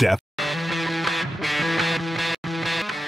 step.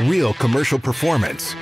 Real commercial performance.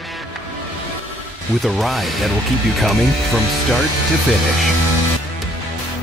With a ride that will keep you coming from start to finish.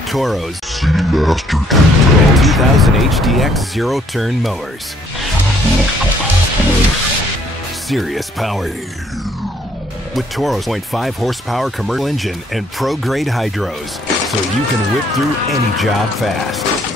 Toro's Z Master 2000 HDX zero turn mowers. Serious power. With Toro's 0.5 horsepower commercial engine and pro grade hydros, so you can whip through any job fast.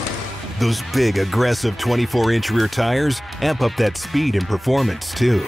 Those big, aggressive 24 inch rear tires amp up that speed and performance too.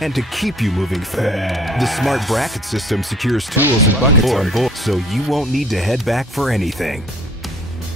And to keep you moving fast, the smart bracket system secures tools and buckets on board, so you won't need to head back for anything.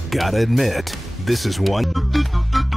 Gotta admit, this is one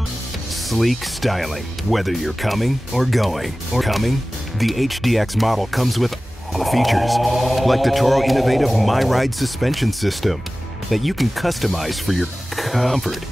sleek styling. Whether you're coming or going or coming, the HDX model comes with all the features, like the Toro innovative MyRide suspension system that you can customize for your comfort,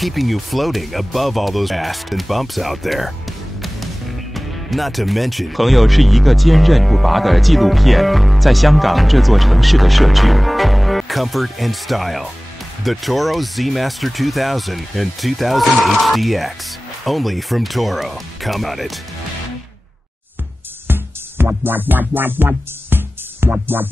keeping you floating above all those asts and bumps out there. Not to mention 朋友是一个坚韧不拔的纪录片，在香港这座城市的设置。 comfort and style. The Toro Z Master 2000 and 2000 HDX. Only from Toro. Come on it.